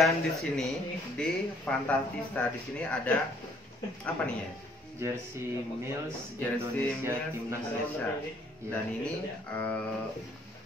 Dan di sini di Fantasista di sini ada apa nih ya? Jersey Mills Jersey Indonesia Mills Timnas Indonesia. Ya. Dan ini eh,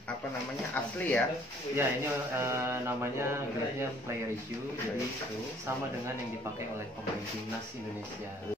apa namanya asli ya? Ya ini eh, namanya grade-nya player issue, jadi sama dengan yang dipakai oleh pemain timnas Indonesia.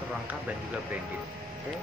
Terlengkap dan juga branded. Oke.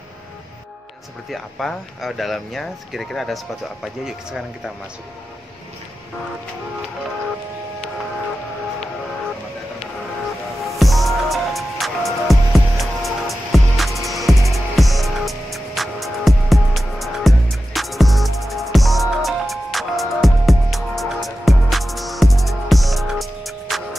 Dan seperti apa eh, dalamnya? Kira-kira ada sepatu apa aja? Yuk sekarang kita masuk.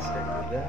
Dan juga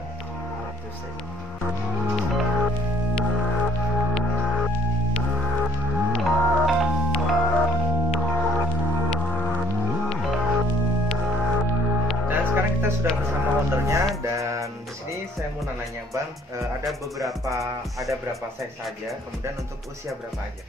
Dan sekarang kita sudah bersama ownernya dan di sini saya mau nanya bang, eh, ada beberapa ada berapa size saja, kemudian untuk usia berapa aja?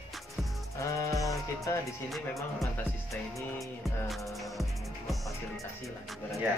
Eh, kita di sini memang Fantasista ini eh, memfasilitasi lah ibaratnya Ya.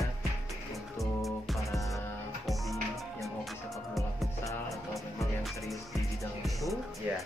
untuk Iya.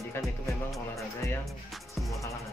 Jadi kan itu memang olahraga yang semua kalangan.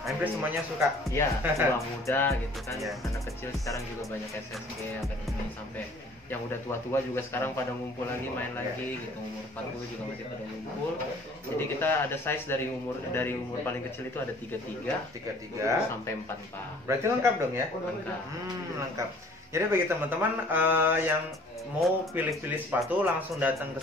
Hampir semuanya suka. Iya, tua muda gitu kan. Iya. Anak kecil sekarang juga banyak SSG, akademi sampai yang udah tua-tua juga sekarang pada ngumpul lagi main lagi gitu umur 40 juga masih pada ngumpul jadi kita ada size dari umur dari umur paling kecil itu ada 33 Tiga tiga. sampai 44 Berarti lengkap dong ya? Lengkap. Hmm, lengkap. Jadi bagi teman-teman eh, yang mau pilih-pilih sepatu langsung datang ke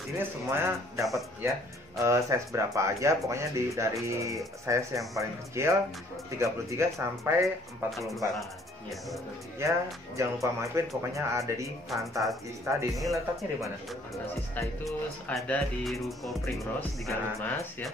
sini semuanya dapat ya. Eh, size berapa aja pokoknya di dari size yang paling kecil 33 sampai 44. Iya, betul. Ya, jangan lupa mampir pokoknya ada di Fantasista. Di ini letaknya di mana? Fantasista itu ada di Ruko Primrose di Galungmas ya.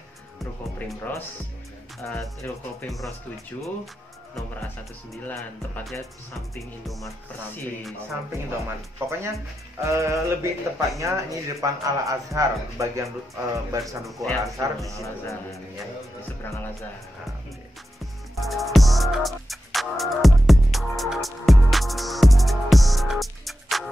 Ruko Primrose, eh, Ruko Primrose 7 nomor A19 tepatnya samping Indomaret si Persi samping Indomaret. Pokoknya eh, lebih tepatnya ini di depan Al Azhar, bagian eh, barisan ruko Ya, Al Azhar di. Al-Azhar. Ya. di seberang Al Azhar. Nah, oke.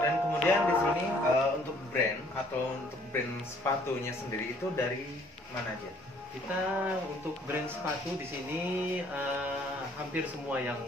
Dan kemudian di sini eh, untuk brand atau untuk brand sepatunya sendiri itu dari mana aja? Kita untuk brand sepatu di sini eh, hampir semua yang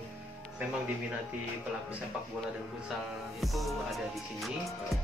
memang diminati pelaku sepak bola dan futsal itu ada di sini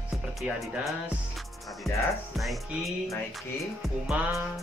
seperti Adidas, Adidas, Nike, Nike, Puma,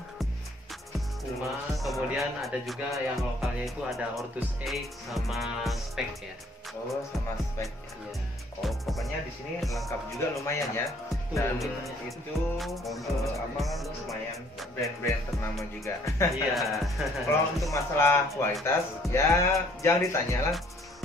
Puma, kemudian ada juga yang lokalnya itu ada Ortus 8 sama Spek ya. oh sama spek. Iya. Oh, pokoknya di sini lengkap juga lumayan ya. Dan itu eh, apa lumayan brand-brand ternama juga. Iya. Kalau untuk masalah kualitas ya jangan ditanya lah.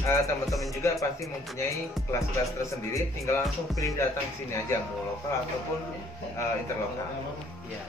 Eh, teman-teman juga pasti mempunyai kelas-kelas tersendiri tinggal langsung pilih datang ke sini aja mau lokal ataupun eh, interlokal Iya,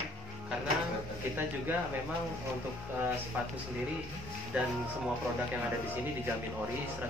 karena kita juga memang untuk uh, sepatu sendiri dan semua produk yang ada di sini dijamin ori 100%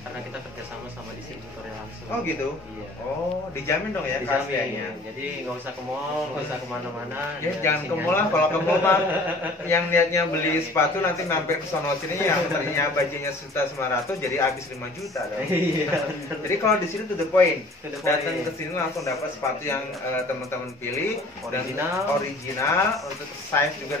karena kita kerjasama sama distributor langsung. oh gitu Iya. oh dijamin dong ya dijamin. keasliannya Jadi nggak usah ke mall, nggak usah ke mana-mana. ya ada jangan ke sini mall lah kalau ke mall mah yang niatnya beli sepatu nanti mampir ke sono sini yang tadinya bajunya sejuta sembilan ratus jadi habis 5 juta dong. Iya. Jadi kalau di sini to the point, To the datang ke sini langsung dapat sepatu yang eh, teman-teman pilih dan Original. original untuk size juga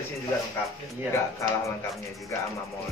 di sini juga lengkap. Iya. Nggak kalah lengkapnya juga sama mall.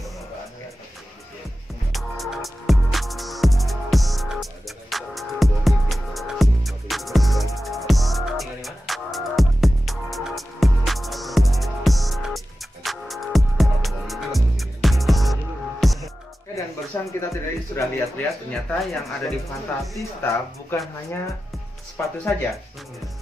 Dan barusan kita tadi sudah lihat-lihat ternyata yang ada di Fantasista bukan hanya sepatu saja.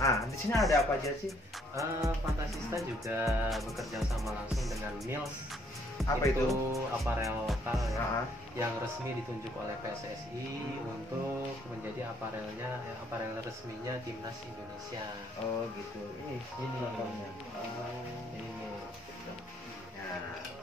Ah, di sini ada apa aja sih? Eh, Fantasista juga bekerja sama langsung dengan Mills. Apa itu? aparel lokal ya. Ah, yang resmi ditunjuk oleh PSSI untuk menjadi aparelnya eh, aparel resminya timnas Indonesia. Oh gitu. Ini Ini. Ini nih. Nah.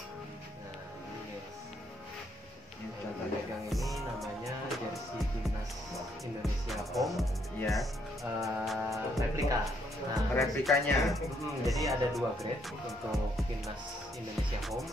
Contohnya. pegang ini namanya jersey timnas Indonesia Home Ya, eh, replika. Nah, replikanya. mm, jadi ada dua grade untuk timnas Indonesia Home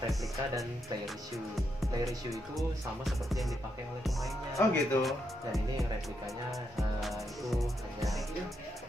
replika dan player issue. Player issue itu sama seperti yang dipakai oleh pemainnya. Oh gitu. dan ini replikanya eh, itu hanya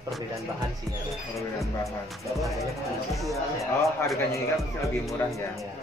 perbedaan bahan sih ya Perbedaan bahan. harganya ya. Oh, harganya juga mesti lebih murah ya. Iya.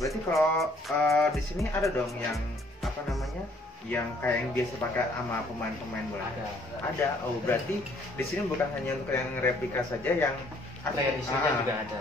Berarti kalau eh, di sini ada dong yang apa namanya? Yang kayak yang biasa pakai sama pemain-pemain bola. ada Ada. Oh, berarti di sini bukan hanya untuk yang replika saja yang player issue-nya Ah, juga ada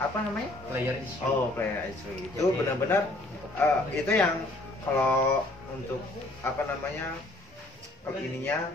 Apa namanya? player issue Oh, player issue. Itu benar-benar eh, itu yang kalau untuk apa namanya? Ininya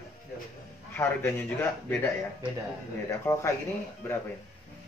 harganya juga beda ya. beda Beda. Kalau kayak gini berapa ya?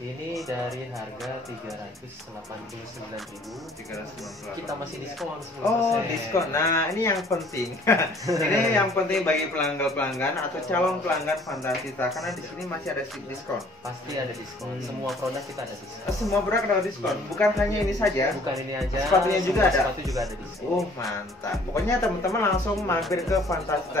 Ini dari harga 389.000 kita masih diskon 10% Oh, diskon. Nah, ini yang penting. ini yang penting bagi pelanggan-pelanggan atau calon pelanggan Fantasita karena di sini masih ada diskon. pasti ada diskon Hmm. semua produk kita ada diskon Eh, Semua produk ada diskon, bukan hanya ini saja. bukan ini aja Sepatunya juga ada? sepatu juga ada diskon Uh, mantap. Pokoknya teman-teman langsung mampir ke Fantasita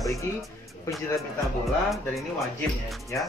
bagi pencinta bintang bola dan ini wajib ya.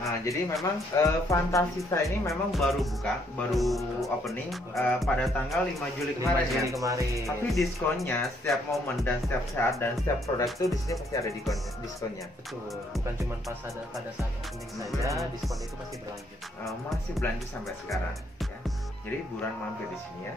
Nah, jadi memang eh, Fantasita ini memang baru buka, baru opening eh, pada tanggal 5 Juli 5 kemarin Juli ya. kemarin Tapi diskonnya setiap momen dan setiap saat dan setiap produk itu di sini pasti ada diskonnya. diskonnya. Betul, bukan cuma pas ada pada saat opening saja, Hmm. diskon itu pasti berlanjut. Eh, masih berlanjut sampai sekarang ya. Jadi buruan mampir di sini ya.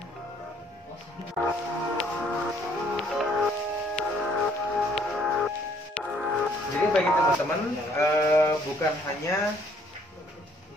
Jadi bagi teman-teman eh, bukan hanya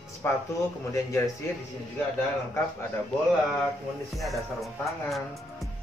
sepatu kemudian jersey di sini juga ada lengkap ada bola kemudian di sini ada sarung tangan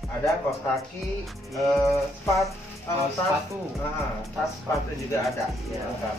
ada kaos kaki eh, sepat Oh, tas sepatu. ah, tas sepatu juga ada Ya. lengkap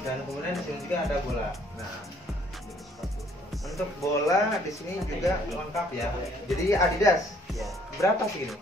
dan kemudian di sini juga ada bola nah untuk bola di sini juga lengkap ya jadi Adidas Ya. berapa sih ini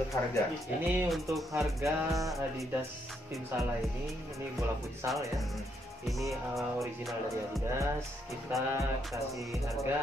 untuk harga Ini untuk harga Adidas Tim Salah ini, ini bola futsal ya. Hmm. ini uh, original dari Adidas kita kasih harga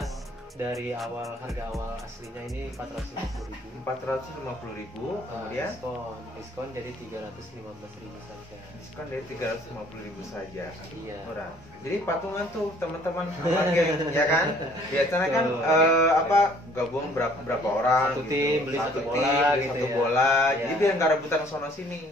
dari awal harga awal aslinya ini 450 ribu. 450 ribu kemudian? diskon diskon jadi 315 ribu saja. Diskon dari 350 ribu saja. Iya. Murah. Jadi patungan tuh teman-teman geng ya kan? Biasanya kan eh, apa gabung berapa berapa orang Satu tim, beli satu bola, beli gitu satu ya. bola. Iya. jadi biar nggak rebutan sono sini.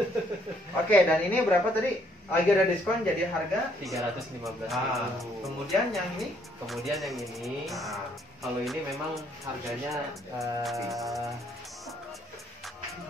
Oke dan ini berapa tadi lagi ada diskon jadi harga 315 ah, kemudian yang ini? Kemudian yang ini ah, kalau ini memang harganya eh,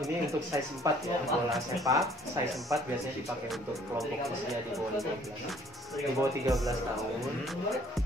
ini untuk size 4 ya bola sepak. Size 4 biasanya dipakai untuk kelompok usia di bawah 15 di bawah 13 tahun.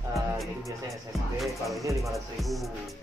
Eh, jadi biasanya SSB kalau ini 500 ribu.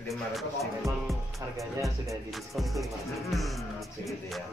500 ribu. memang harganya sudah di diskon itu 500 ribu. Hmm, segitu ya.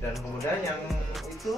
Dan kemudian yang itu?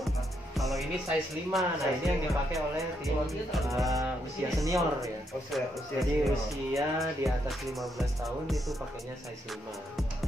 Kalau ini size 5 nah ini yang dipakai oleh tim eh, usia senior ya. Usia usia Jadi senior. usia di atas 15 tahun itu pakainya size 5.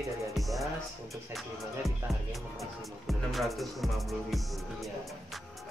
Dari Adidas. Untuk size 5-nya kita harganya 650. 650 ribu Iya.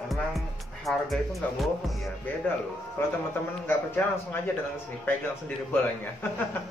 emang harga itu nggak bohong ya beda loh kalau teman-teman nggak percaya langsung aja datang ke sini pegang sendiri bolanya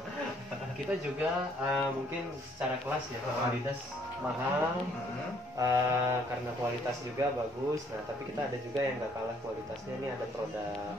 Kita juga eh, mungkin secara kelas ya kalau. Adidas mahal Mhm. eh, karena kualitas juga bagus. Nah, tapi kita ada juga yang nggak kalah kualitasnya. Ini ada produk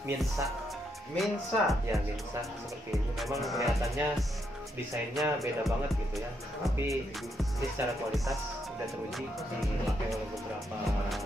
Minsa. Minsa Ya, Minsa seperti ini. Memang kelihatannya desainnya beda banget gitu ya. Tapi ini secara kualitas udah teruji dipakai oleh beberapa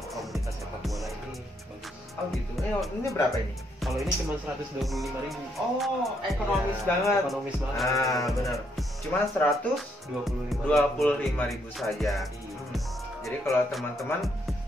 komunitas sepak bola ini bagus. oh gitu eh, ini berapa ini Kalau ini cuma 125.000 ribu. oh ekonomis banget Ekonomis banget. ah benar cuma 125 25 ribu saja Iya. Hmm. jadi kalau teman-teman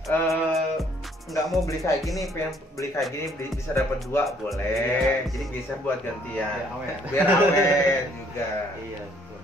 eh, nggak mau beli kayak gini pengen beli kayak gini beli- bisa dapat dua boleh jadi bisa buat gantian Biar awet. biar awet juga Iya, betul.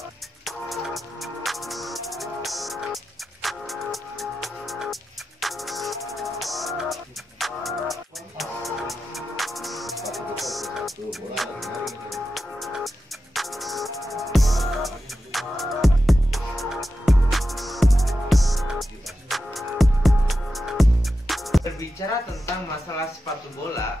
Berbicara tentang masalah sepatu bola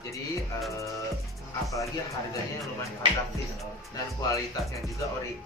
jadi eh, apalagi harganya yang lumayan fantastis dan kualitasnya juga ori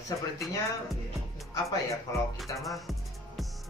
sepertinya apa ya kalau kita mah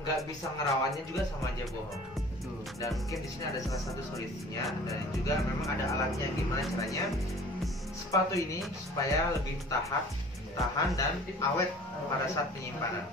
nggak bisa ngerawatnya juga sama aja bohong. Dan mungkin di sini ada salah satu solusinya dan juga memang ada alatnya gimana caranya sepatu ini supaya lebih tahan tahan dan awet pada saat penyimpanan.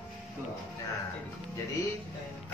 Nah jadi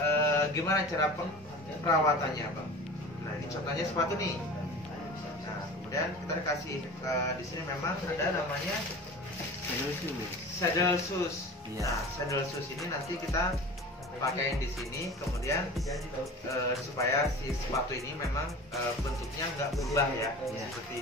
eh, gimana cara peng- perawatannya bang. Nah ini contohnya sepatu nih. Nah kemudian kita kasih eh, di sini memang ada namanya saddle shoes. Iya. nah saddle shoes ini nanti kita pakaiin di sini kemudian eh, supaya si sepatu ini memang eh, bentuknya nggak berubah ya Iya. seperti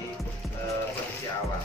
eh, posisi awal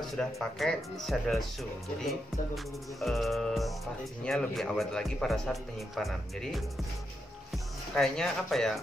kita sudah pakai saddle shoe jadi eh, pastinya lebih awet lagi pada saat penyimpanan. Jadi kayaknya apa ya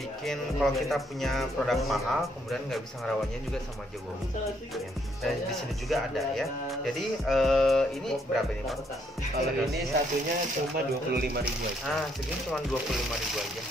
bikin kalau kita punya produk mahal kemudian nggak bisa ngerawatnya juga sama bohong Ya. dan di sini juga ada ya. Jadi eh, ini berapa ini pak? Kalau ini satunya cuma 25.000 aja. ah segini cuma 25.000 aja.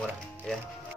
Murah ya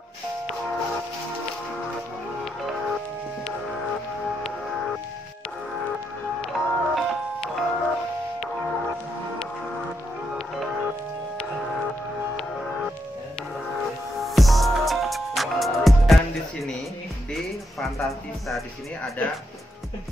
Fantastisa di sini ada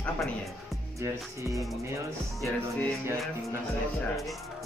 apa nih ya? Jersey Mills jersey Indonesia Mills Timnas Indonesia.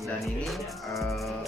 Dan ini eh,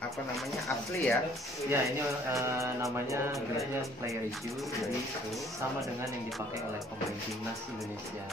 apa namanya asli ya? Ya ini eh, namanya biasanya player shoe. Jadi sama dengan yang dipakai oleh pemain timnas Indonesia.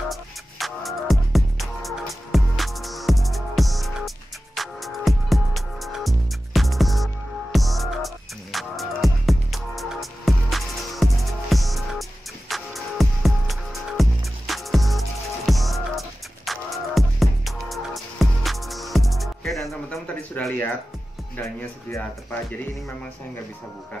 Seperti apa. Jadi ini memang saya nggak bisa buka.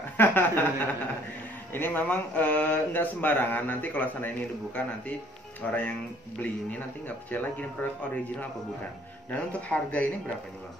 ini memang eh, nggak sembarangan. Nanti kalau sana ini dibuka nanti orang yang beli ini nanti nggak percaya lagi ini produk original apa bukan. Dan untuk harga ini berapa nih bang?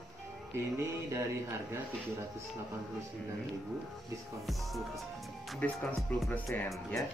Ini dari harga 789.000 diskon 10%. Diskon 10% ya.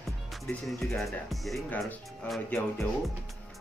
Di sini juga ada. Jadi nggak harus eh, jauh-jauh.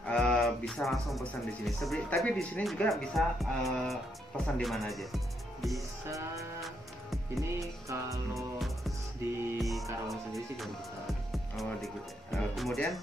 eh, bisa langsung pesan di sini. Tapi di sini juga bisa eh, pesan di mana aja. Bisa ini kalau di Karawang sendiri sih belum bisa. Oh, di eh, kemudian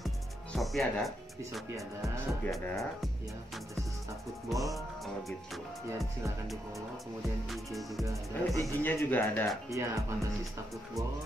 Shopee ada, Di Shopee ada. Shopee ada. Ya, Fantasista Football. Oh gitu. Ya, silakan di follow. Kemudian IG juga ada. Eh, IG-nya juga ada. Iya, Fantasista Football.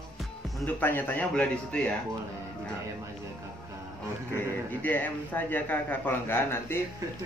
Untuk tanya-tanya boleh di situ ya. Boleh di Nah. DM aja kakak. Oke, di DM saja kakak. Kalau enggak nanti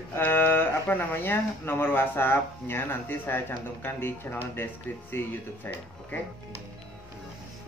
eh, apa namanya nomor WhatsApp-nya nanti saya cantumkan di channel deskripsi YouTube saya. Oke? Terima kasih.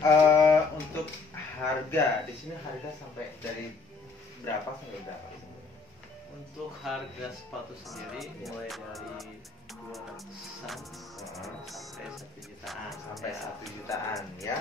Eh, untuk harga di sini harga sampai dari berapa sampai berapa? Untuk harga sepatu sendiri mulai dari 200-an Heeh. sampai 1 jutaan sampai Ya. satu jutaan ya.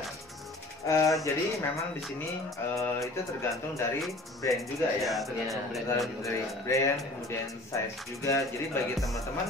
Eh, jadi memang di sini eh, itu tergantung dari brand juga ya, Iya, tergantung brand dari, juga. dari brand, kemudian size juga. Jadi bagi teman-teman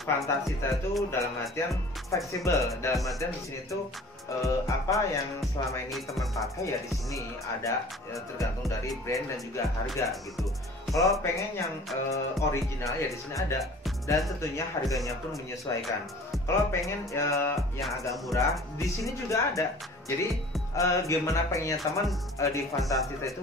Fantasita itu dalam artian fleksibel, dalam artian di sini tuh eh, apa yang selama ini teman pakai ya di sini ada ya, tergantung dari brand dan juga harga gitu. Kalau pengen yang eh, original ya di sini ada dan tentunya harganya pun menyesuaikan. Kalau pengen eh, yang agak murah di sini juga ada. Jadi eh, gimana pengennya teman eh, di Fantasita itu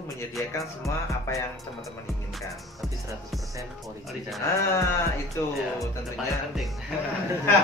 menyediakan semua apa yang teman-teman inginkan. tapi 100% original. Ah itu Ya, tentunya penting.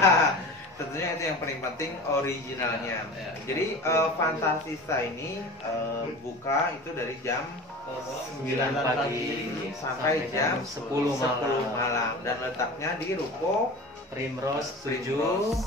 tentunya itu yang paling penting originalnya. Ya, ya. Jadi eh, Fantasista ini eh, buka itu dari jam 9 pagi sampai jam 10 malam. malam dan letaknya di ruko Primrose 7 Primrose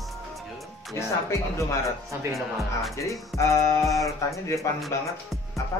di Ya. samping Indomaret. Samping Indomaret. Ah, jadi eh, letaknya di depan banget apa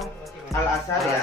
Al Azhar ya.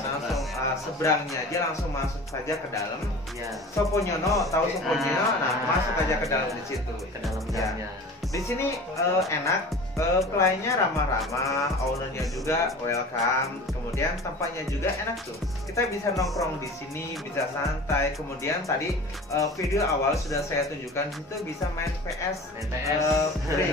Langsung eh, seberangnya aja langsung masuk saja ke dalam. ya Soponyono, tahu Soponyono? Ah. Nah, masuk aja ke dalam di situ. ke dalam Ya. Di sini eh, enak, eh, pelayannya ramah-ramah, ownernya juga welcome, kemudian tempatnya juga enak tuh. Kita bisa nongkrong di sini, bisa santai. Kemudian tadi eh, video awal sudah saya tunjukkan itu bisa main PS, Main PS. eh, free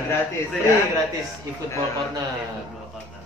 gratis Free ya. gratis di Football Nah, Corner.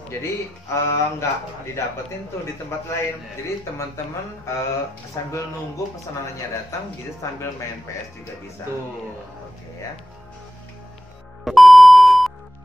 Jadi eh, nggak didapetin tuh di tempat lain. Ya. Jadi teman-teman eh, sambil nunggu pesanannya datang, bisa sambil main PS juga bisa. Tuh. Oke ya.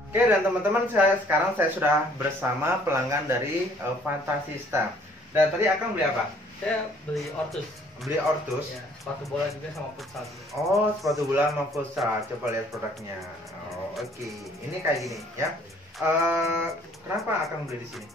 Oke dan teman-teman saya sekarang saya sudah bersama pelanggan dari eh, Fantasista. Dan tadi akan beli apa? saya beli Ortus Beli Ortus. ya sepatu bola juga sama futsal Oh sepatu bola sama futsal. Coba lihat produknya. Oh oke. Ini kayak gini ya. Eh, kenapa akan beli di sini?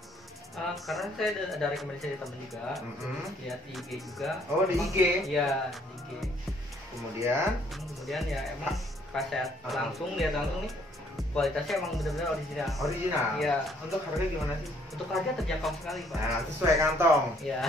Ah, karena saya ada, ada rekomendasi dari teman juga Mm-mm. lihat di IG juga Oh di IG. iya di IG Kemudian Hmm, kemudian ya emang pas saya Ah. langsung lihat langsung nih kualitasnya emang benar-benar original original. Iya. Untuk harga gimana sih? untuk harga terjangkau sekali pak Nah, sesuai kantong. Iya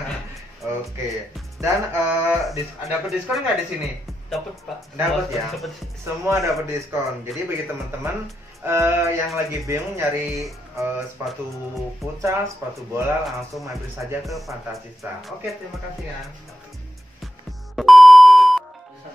Oke. Dan eh, dis- dapat diskon nggak di sini? dapat pak Dapat ya. dapat. Semua dapat diskon. Jadi bagi teman-teman eh, yang lagi bingung nyari eh, sepatu futsal, sepatu bola, langsung mampir saja ke Fantasista. Oke, terima kasih kan.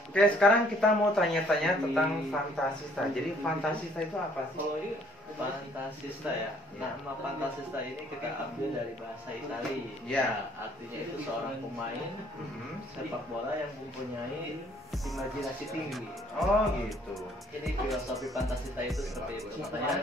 Oke, sekarang kita mau tanya-tanya tentang Fantasista. Jadi Fantasista itu apa sih? Kalau ini Fantasista ya. Nama Fantasista ini kita ambil dari bahasa Itali. Ya. Artinya itu seorang pemain Mhm. sepak bola yang mempunyai imajinasi tinggi. Oh gitu. Jadi filosofi Fantasista itu seperti itu. Makanya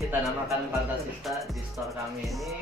kita namakan Fantasista di store kami ini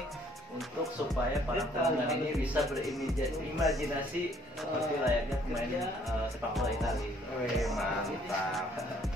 untuk supaya para pelanggan ini bisa berimajinasi seperti layaknya pemain eh, sepak bola Itali. Wih, mantap.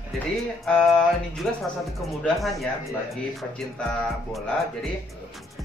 Jadi eh, ini juga salah satu kemudahan ya bagi pecinta bola. Jadi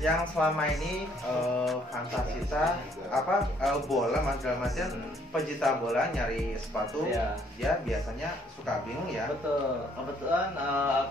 yang selama ini eh, Fantasita apa eh, bola mas dalam artian pecinta bola nyari sepatu Iya. ya biasanya suka bingung ya. Betul. Kebetulan eh,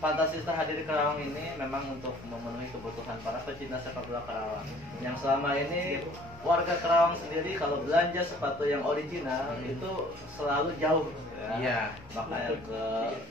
Fantasista hadir di Karawang ini memang untuk memenuhi kebutuhan para pecinta sepak bola Karawang. Yang selama ini warga Karawang sendiri kalau belanja sepatu yang original itu selalu jauh. ya. Iya. Makanya ke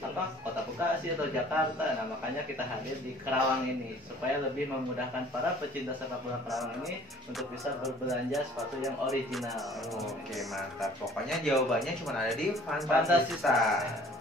apa kota Bekasi atau Jakarta. Nah makanya kita hadir di Karawang ini supaya lebih memudahkan para pecinta sepak bola Karawang ini untuk bisa berbelanja sepatu yang original. Oke mantap. Pokoknya jawabannya cuma ada di Fantasista. Fantasista.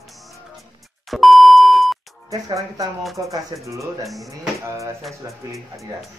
Oke sekarang kita mau ke kasir dulu dan ini eh, saya sudah pilih Adidas.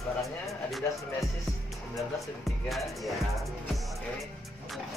Barangnya Adidas Mimesis 1973 Ya. Oke.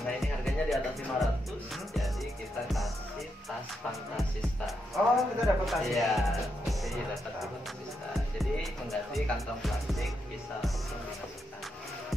Nah ini harganya di atas 500 Jadi kita kasih tas Fantasista Oh kita dapat tas. Iya Ini dapat Fantasista Jadi mengganti kantong plastik bisa langsung dimasukkan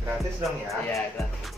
Gratis dong ya. Iya gratis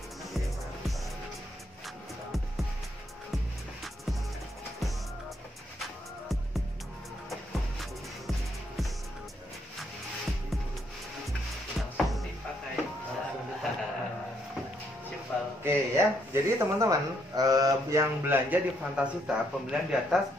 ya, jadi teman-teman eh, yang belanja di Fantasita pembelian di atas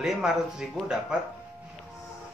500.000 dapat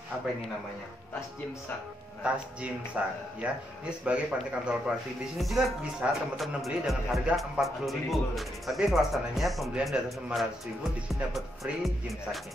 apa ini namanya? Tas jimsak Tas Jimsa ya. Ini sebagai panti kantong plastik. Di sini juga bisa teman-teman beli dengan harga 40.000. Tapi kalau pembelian di atas 500.000 di sini dapat free Jimsaknya.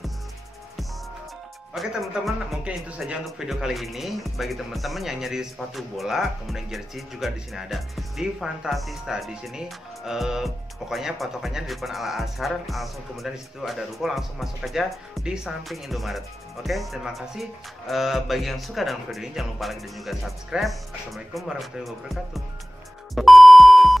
Oke teman-teman, mungkin itu saja untuk video kali ini. Bagi teman-teman yang nyari sepatu bola, kemudian jersey juga di sini ada di Fantasista. Di sini eh, pokoknya patokannya di depan ala langsung kemudian di situ ada ruko, langsung masuk aja di samping Indomaret. Oke, terima kasih. Eh, bagi yang suka dengan video ini, jangan lupa like dan juga subscribe. Assalamualaikum warahmatullahi wabarakatuh.